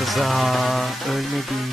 Kıza ölmedim.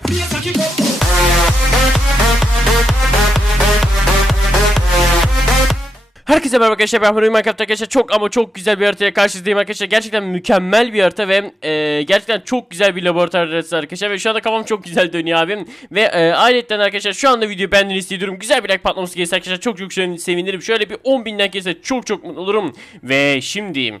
Herkese merhaba arkadaşlar ben Huri Minecraft arkadaşlar çok ama çok güzel bir haritaya karşınızdayım arkadaşlar. Gerçekten mükemmel bir harita ve e, gerçekten çok güzel bir laboratuvar haritası arkadaşlar. Ve şu anda kafam çok güzel dönüyor abim. Ve e, ayrıca arkadaşlar şu anda videoyu beğendiğini istiyorum güzel bir like patlaması gelirse arkadaşlar çok çok sevinirim. Şöyle bir 10.000'den gelirse çok çok mutlu olurum. Ve şimdi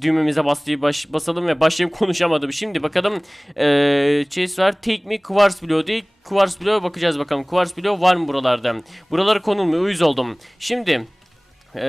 düğmemize bastığı baş, basalım ve başlayıp konuşamadım. Şimdi bakalım eee chase var. Take me quartz block değil. Quartz block'a bakacağız bakalım. Quartz block var mı buralarda? Buraları konulmuyor. Uyuz oldum. Şimdi eee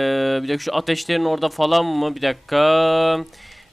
bir dakika şu ateşlerin orada falan mı? Bir dakika.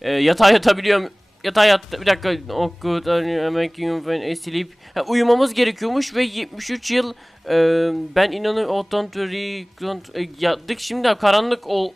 Eee yatağa yatabiliyorum. Yatağa yat. Bir dakika. Oh good. you making you? Ha, uyumamız gerekiyormuş ve 73 yıl eee, ben inanıyorum. Oh don't worry. Don't, e, yattık şimdi karanlık ol.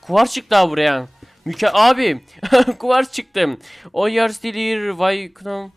Kuvar çıktı ha buraya. Müke abi. Kuvar çıktı. O yer here. Why can't-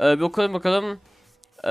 Ee, bir bakalım bakalım. Ee,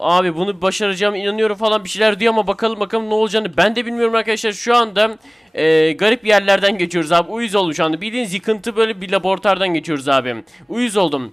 abi bunu başaracağım inanıyorum falan bir şeyler diyor ama bakalım bakalım ne olacağını ben de bilmiyorum arkadaşlar. Şu anda e, garip yerlerden geçiyoruz abi. Uyuz oldum şu anda. Bildiğiniz yıkıntı böyle bir laboratuvardan geçiyoruz abi. Uyuz oldum.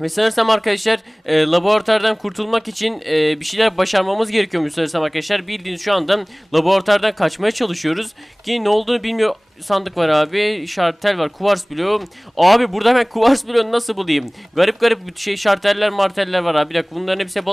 Ve sanırsam arkadaşlar e, laboratuvardan kurtulmak için e, bir şeyler başarmamız gerekiyormuş sanırsam arkadaşlar. Bildiğiniz şu anda laboratuvardan kaçmaya çalışıyoruz. Ki ne olduğunu bilmiyor. Sandık var abi. Şartel var. Kuvars bloğu. Abi burada ben kuvars bloğunu nasıl bulayım? Garip garip bir şey şarteller marteller var abi. Bir dakika bunların hepsi.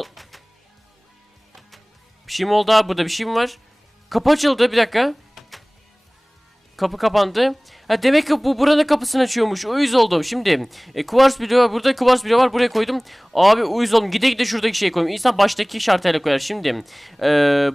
Bir şey mi oldu abi? Burada bir şey mi var? Kapı açıldı. Bir dakika. Kapı kapandı. Ha demek ki bu buranın kapısını açıyormuş. Uyuz oldum. Şimdi e, kuvars bloğu var. Burada kuvars bloğu var. Buraya koydum. Abi uyuz oldum. Gide gide şuradaki şeyi koyayım. İnsan baştaki şartayla koyar. Şimdi e,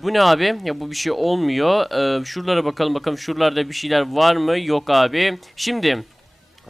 bu ne abi? Ya bu bir şey olmuyor. E, şuralara bakalım bakalım. Şuralarda bir şeyler var mı? Yok abi. Şimdi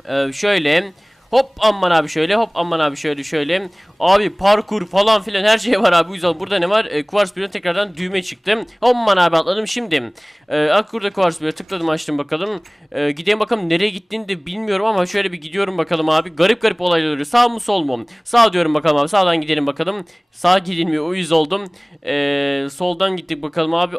e, şöyle Hop aman abi şöyle hop aman abi şöyle şöyle. Abi parkur falan filan her şey var abi Güzel burada ne var? E, Quartz bloğuna tekrardan düğme çıktı. Aman abi atladım şimdi. E, Akkur'da Quartz bloğu tıkladım açtım bakalım. E, Gideyim bakalım nereye gittiğini de bilmiyorum ama şöyle bir gidiyorum bakalım abi. Garip garip olaylar oluyor. Sağ mı sol mu? Sağ diyorum bakalım abi. Sağdan gidelim bakalım. Sağ gidilmiyor uyuz oldum. E, Soldan gittik bakalım abi.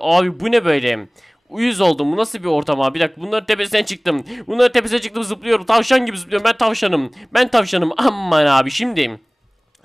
Abi bu ne böyle Uyuz oldum. Bu nasıl bir ortam abi? Bir dakika bunların tepesine çıktım. Bunların tepesine çıktım zıplıyorum. Tavşan gibi zıplıyorum. Ben tavşanım. Ben tavşanım. Aman abi şimdi.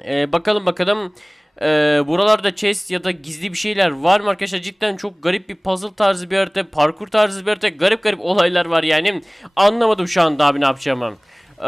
Ee, bakalım bakalım. Ee, buralarda chest ya da gizli bir şeyler var mı arkadaşlar? Cidden çok garip bir puzzle tarzı bir harita. Parkur tarzı bir harita. Garip garip olaylar var yani. Anlamadım şu anda abi ne yapacağımı. Ee,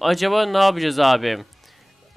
acaba ne yapacağız abi?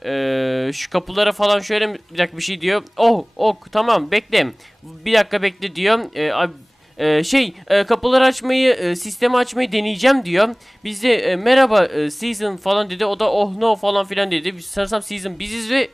Ee, şu kapılara falan şöyle bir dakika bir şey diyor. Oh, oh tamam bekle. Bir dakika bekle diyor. Ee, abi, ee, şey e, kapıları açmayı e, sistemi açmayı deneyeceğim diyor. Bize e, merhaba e, season falan dedi. O da oh no falan filan dedi. Biz sanırsam season biziz ve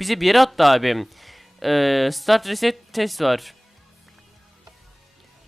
bize bir yere attı abi. Ee, start reset test var.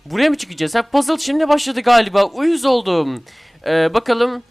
Buraya mı çıkacağız? Ha puzzle şimdi başladı galiba. Uyuz oldum. Ee, bakalım.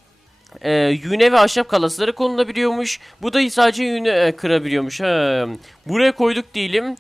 Ee, yüne ve ahşap kalasları konulabiliyormuş. Bu da sadece yüne e, kırabiliyormuş. Ha. Buraya koyduk diyelim.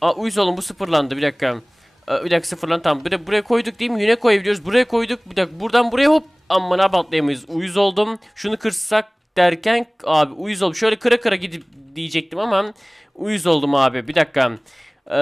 Aa uyuz oğlum bu sıfırlandı bir dakika. Ee, bir dakika sıfırlandı tamam. De buraya koyduk değil mi? Yüne koyabiliyoruz. Buraya koyduk. Bir dakika buradan buraya hop. Aman atlayamayız. Uyuz oldum. Şunu kırsak derken abi uyuz oldum. Şöyle kıra kıra gidip diyecektim ama uyuz oldum abi. Bir dakika. Ee,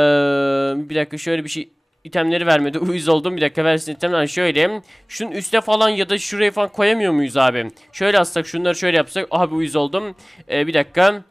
bir dakika şöyle bir şey itemleri vermedi. Uyuz oldum. Bir dakika versin itemler. Şöyle. Şunun üstüne falan ya da şuraya falan koyamıyor muyuz abi? Şöyle atsak şunları şöyle yapsak. Abi uyuz oldum. Ee, bir dakika.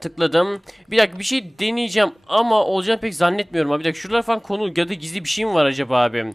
Tıkladım. Bir dakika bir şey deneyeceğim ama olacağını pek zannetmiyorum abi. Bir dakika şuralar falan konu ya da gizli bir şey mi var acaba abi?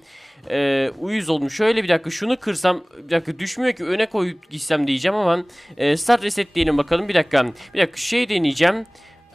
Ee, uyuz oldum. Şöyle bir dakika şunu kırsam bir dakika düşmüyor ki öne koyup gitsem diyeceğim ama e, start reset diyelim bakalım. Bir dakika. Bir dakika şey deneyeceğim.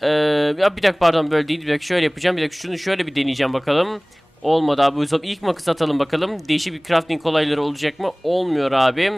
Ee, bir dakika pardon böyle değil. Bir dakika şöyle yapacağım. Bir dakika şunu şöyle bir deneyeceğim bakalım. Olmadı abi. Uyuz oldum. İlk makas atalım bakalım. Değişik bir crafting kolayları olacak mı? Olmuyor abi.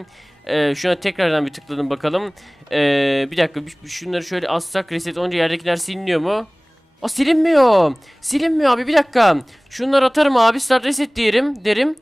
Ee, şuna tekrardan bir tıkladım bakalım. Ee, bir dakika şunları şöyle assak reset olunca yerdekiler siliniyor mu? Aa silinmiyor. Silinmiyor abi bir dakika. Şunları atarım abi start reset diyelim derim.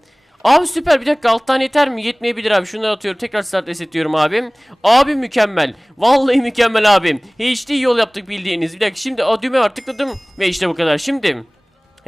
Abi süper bir dakika alt tane yeter mi? Yetmeyebilir abi. Şunları atıyorum. Tekrar start reset diyorum abi. Abi mükemmel. Vallahi mükemmel abim. HD yol yaptık bildiğiniz. Bir dakika şimdi a, düğme var tıkladım. Ve işte bu kadar. Şimdi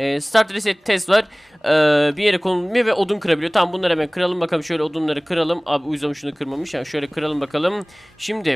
E, start reset test var. E, bir yere konulmuyor ve odun kırabiliyor. Tamam bunları hemen kıralım bakalım. Şöyle odunları kıralım. Abi uyuzlamış şunu kırmamış. Yani şöyle kıralım bakalım. Şimdi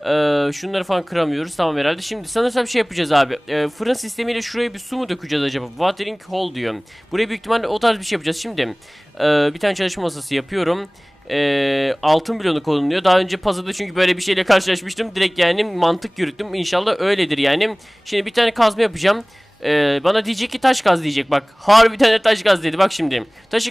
e, şunları falan kıramıyoruz. Tamam herhalde. Şimdi sanırsam şey yapacağız abi. E, fırın sistemiyle şuraya bir su mu dökeceğiz acaba? Watering hole diyor. Buraya büyük ihtimalle o tarz bir şey yapacağız. Şimdi e, bir tane çalışma masası yapıyorum. E, altın bloğunu konuluyor. Daha önce puzzle'da çünkü böyle bir şeyle karşılaşmıştım. Direkt yani mantık yürüttüm. İnşallah öyledir yani. Şimdi bir tane kazma yapacağım. Ee, bana diyecek ki taş kaz diyecek bak. Harbi tane taş kaz dedi bak şimdi. Taşı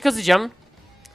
kazacağım.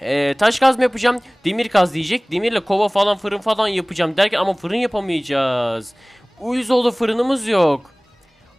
Ee, taş kazma yapacağım. Demir kaz diyecek. Demirle kova falan fırın falan yapacağım derken ama fırın yapamayacağız. Uyuz oldu fırınımız yok.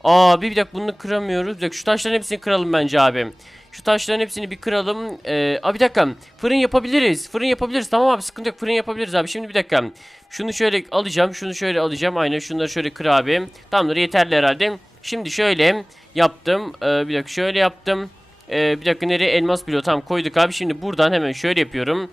Aa bir dakika bunu kıramıyoruz. Bir dakika şu taşların hepsini kıralım bence abi. Şu taşların hepsini bir kıralım. Ee, abi bir dakika. Fırın yapabiliriz. Fırın yapabiliriz. Tamam abi sıkıntı yok. Fırın yapabiliriz abi. Şimdi bir dakika. Şunu şöyle alacağım. Şunu şöyle alacağım. Aynen şunları şöyle kır abi. Tamamdır yeterli herhalde. Şimdi şöyle yaptım. Ee, bir dakika şöyle yaptım. Ee, bir dakika nereye elmas bloğu tamam koyduk abi. Şimdi buradan hemen şöyle yapıyorum.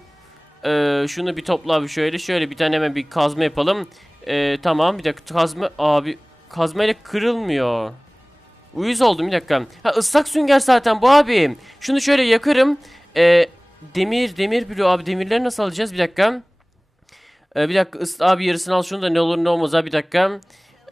Ee, şunu bir topla abi şöyle. Şöyle bir tane hemen bir kazma yapalım. Ee, tamam bir dakika kazma abi kazmayla kırılmıyor. Uyuz oldum bir dakika. Ha ıslak sünger zaten bu abi. Şunu şöyle yakarım. Ee, demir demir bloğu abi demirleri nasıl alacağız bir dakika. Ee, bir dakika abi yarısını al şunu da ne olur ne olmaz abi bir dakika.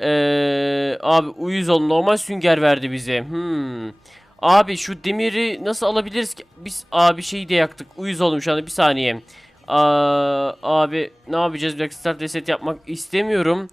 Ee, abi uyuz oldum normal sünger verdi bize. Hmm. Abi şu demiri nasıl alabiliriz ki? Biz abi şeyi de yaktık. Uyuz oldum şu anda bir saniye. Aa, abi ne yapacağız? Bir dakika start reset yapmak istemiyorum.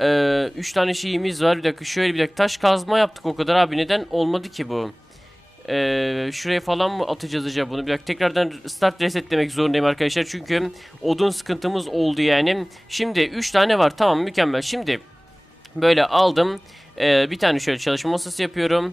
Ee, üç tane şeyimiz var. Bir dakika şöyle bir dakika taş kazma yaptık o kadar abi. Neden olmadı ki bu? Ee, şuraya falan mı atacağız acaba bunu? Bir dakika tekrardan start reset demek zorundayım arkadaşlar. Çünkü odun sıkıntımız oldu yani. Şimdi 3 tane var. Tamam mükemmel. Şimdi böyle aldım. Ee, bir tane şöyle çalışma masası yapıyorum.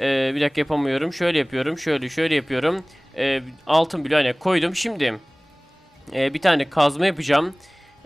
Ee, bir dakika yapamıyorum. Şöyle yapıyorum. Şöyle şöyle yapıyorum. Ee, altın bloğuna koydum. Şimdi e, bir tane kazma yapacağım.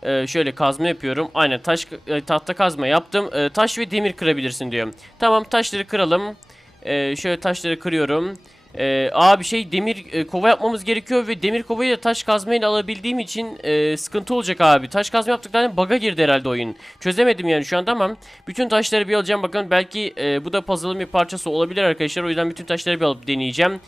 Ee, şöyle kazma yapıyorum. Aynen taş e, tahta kazma yaptım. Ee, taş ve demir kırabilirsin diyor. Tamam taşları kıralım. Ee, şöyle taşları kırıyorum. Ee, abi şey demir e, kova yapmamız gerekiyor ve demir kovayı da taş kazmayla alabildiğim için e, sıkıntı olacak abi. Taş kazma yaptıklarında bug'a girdi herhalde oyun. Çözemedim yani şu anda ama bütün taşları bir alacağım bakın belki e, bu da puzzle'ın bir parçası olabilir arkadaşlar. O yüzden bütün taşları bir alıp deneyeceğim.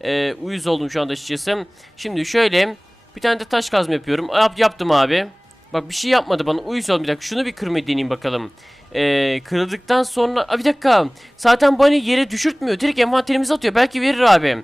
E, uyuz oldum şu anda açıkçası. Şimdi şöyle bir tane de taş kazma yapıyorum. Yap, yaptım abi. Bak bir şey yapmadı bana. Uyuz oldum bir dakika. Şunu bir kırmayı deneyeyim bakalım. Ee, kırıldıktan sonra... Aa, bir dakika. Zaten bana yere düşürtmüyor. Direkt envanterimize atıyor. Belki verir abi.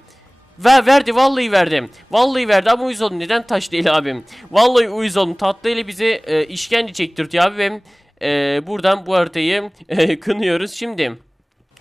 Ver, verdi vallahi verdi. Vallahi verdi ama uyuz oldum. Neden taş değil abim? Vallahi uyuz oldum. Tatlıyla bize e, işkence çektirtiyor abi ve e, buradan bu haritayı e, kınıyoruz. Şimdi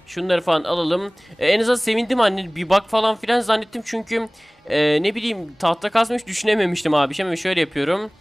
şunları falan alalım. E, en azından sevindim anne. Bir bak falan filan zannettim çünkü e, ne bileyim tahta kazmış düşünememiştim abi. Şimdi şöyle yapıyorum.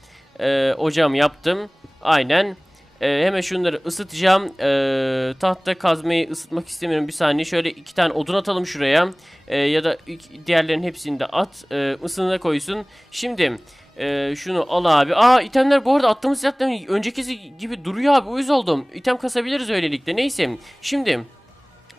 E, ocağımı yaptım. Aynen. E, hemen şunları ısıtacağım. E, tahta kazmayı ısıtmak istemiyorum. Bir saniye. Şöyle iki tane odun atalım şuraya. E, ya da diğerlerin hepsini de at. E, ısınına koysun. Şimdi e, şunu al abi. Aa itemler bu arada attığımız itemler önceki gibi duruyor abi. Uyuz oldum. İtem kasabiliriz öylelikle. Neyse. Şimdi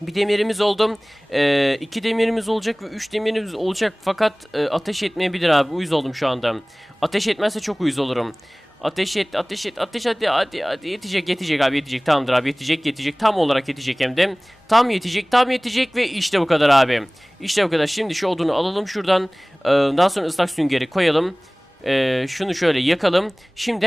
bir demirimiz oldu. Ee, iki demirimiz olacak ve üç demirimiz olacak. Fakat e, ateş etmeyebilir abi. Uyuz oldum şu anda. Ateş etmezse çok uyuz olurum. Ateş et, ateş et, ateş hadi, hadi, hadi yetecek, yetecek abi yetecek. Tamamdır abi yetecek, yetecek. Tam olarak yetecek hem de. Tam yetecek, tam yetecek ve işte bu kadar abi. İşte bu kadar. Şimdi şu odunu alalım şuradan. Ee, daha sonra ıslak süngeri koyalım. Ee, şunu şöyle yakalım. Şimdi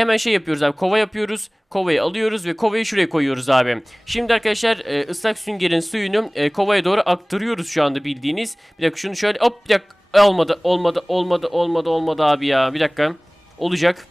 hemen şey yapıyoruz abi. Kova yapıyoruz. Kovayı alıyoruz ve kovayı şuraya koyuyoruz abi. Şimdi arkadaşlar e, ıslak süngerin suyunu e, kovaya doğru aktarıyoruz şu anda bildiğiniz. Bir dakika şunu şöyle hop bir dakika. Olmadı olmadı olmadı olmadı olmadı abi ya. Bir dakika. Olacak.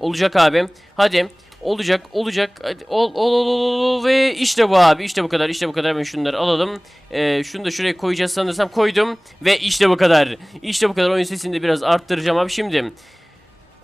Olacak abi. Hadi. Olacak, olacak. Hadi, ol, ol, ol, ol, ol ve işte bu abi. İşte bu kadar, işte bu kadar. Hemen şunları alalım. Ee, şunu da şuraya koyacağız sanırsam. Koydum ve işte bu kadar. İşte bu kadar. Oyun sesini de biraz arttıracağım abi. Şimdi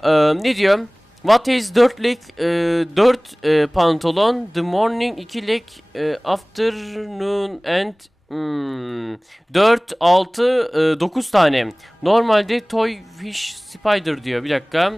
ee, ne diyor? What is 4 leg, 4 e, pantolon, the morning 2 leg, e, afternoon and hmm, 4, 6, 9 tane. Normalde toy fish spider diyor. Bir dakika.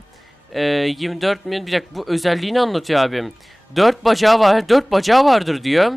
E, 24 min bir dakika bu özelliğini anlatıyor abim. 4 bacağı var. 4 bacağı vardır diyor.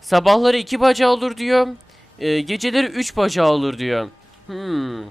Sabahları 2 bacağı olur diyor. E, geceleri 3 bacağı olur diyor. Hmm.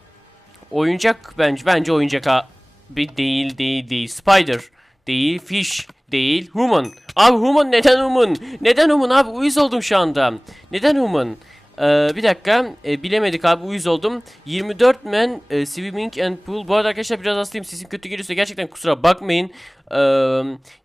Oyuncak bence bence oyuncak ha. Bir değil değil değil. Spider değil. Fish değil. Human. Abi human neden human? Neden human abi? Uyuz oldum şu anda. Neden human? Ee, bir dakika. E, bilemedik abi uyuz oldum. 24 men e, swimming and pool. Bu arada arkadaşlar biraz hastayım. Sesim kötü geliyorsa gerçekten kusura bakmayın. Ee,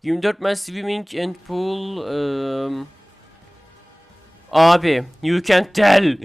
24 men swimming and pool eee, Abi you can tell.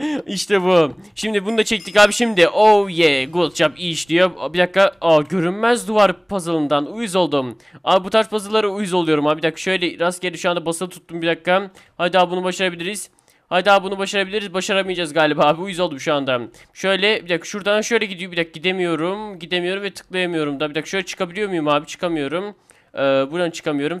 İşte bu. Şimdi bunu da çektik abi. Şimdi Oh yeah good job iyi işliyor Bir dakika. Aa, görünmez duvar puzzle'ından uyuz oldum. Abi bu tarz puzzle'lara uyuz oluyorum abi. Bir dakika şöyle rastgele şu anda basılı tuttum. Bir dakika. Hadi abi bunu başarabiliriz Abi bunu başarabiliriz. Başaramayacağız galiba abi. Uyuz oldum şu anda. Şöyle bir dakika şuradan şöyle gidiyor. Bir dakika gidemiyorum. Gidemiyorum ve tıklayamıyorum da. Bir dakika şöyle çıkabiliyor muyum abi? Çıkamıyorum. Ee, buradan çıkamıyorum.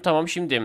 Tamam şimdi.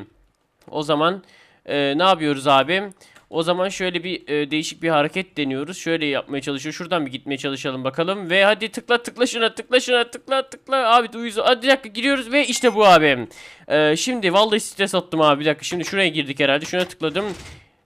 O zaman e, ne yapıyoruz abi? O zaman şöyle bir e, değişik bir hareket deniyoruz. Şöyle yapmaya çalışıyor. Şuradan bir gitmeye çalışalım bakalım. Ve hadi tıkla tıkla şuna tıkla şuna tıkla tıkla. Abi uyuz. Hadi bir dakika giriyoruz ve işte bu abi. Ee, şimdi vallahi stres attım abi. Bir dakika şimdi şuraya girdik herhalde. Şuna tıkladım.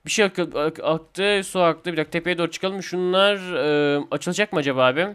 Bir şey ak- ak- aktı, su aktı. Bir dakika tepeye doğru çıkalım. Şunlar e, açılacak mı acaba abi?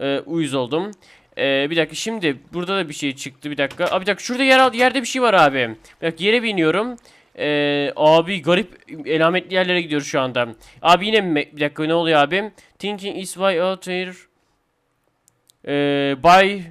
E, uyuz oldum. E, bir dakika şimdi burada da bir şey çıktı. Bir dakika. Abi bir dakika şurada yer yerde bir şey var abi. Bir dakika yere biniyorum. E, abi garip elametli yerlere gidiyoruz şu anda. Abi yine? Bir dakika ne oluyor abi? Thinking is why out here. E, by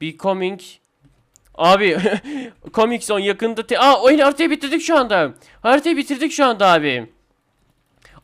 becoming Abi Comic Zone yakında te Aa oyunu haritayı bitirdik şu anda. Haritayı bitirdik şu anda abi.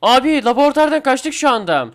Abi laboratuvardan kaçtık şu anda.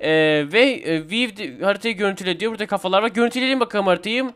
Ee, ve e, Vive haritayı görüntüle diyor. Burada kafalar var. Görüntüleyelim bakalım haritayı.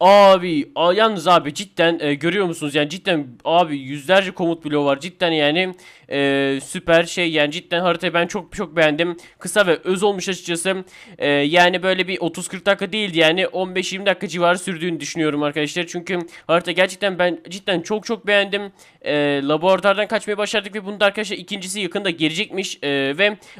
Abi yalnız abi cidden e, görüyor musunuz? Yani cidden abi yüzlerce komut bloğu var. Cidden yani e, süper şey. Yani cidden haritayı ben çok çok beğendim. Kısa ve öz olmuş açıkçası. E, yani böyle bir 30-40 dakika değildi. Yani 15-20 dakika civarı sürdüğünü düşünüyorum arkadaşlar. Çünkü harita gerçekten ben cidden çok çok beğendim. E, laboratuvardan kaçmayı başardık ve bunda arkadaşlar ikincisi yakında gelecekmiş. E, ve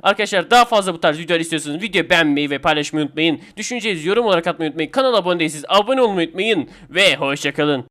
arkadaşlar daha fazla bu tarz videolar istiyorsanız videoyu beğenmeyi ve paylaşmayı unutmayın. Düşüncenizi yorum olarak atmayı unutmayın. Kanala abone değilseniz abone olmayı unutmayın ve hoşçakalın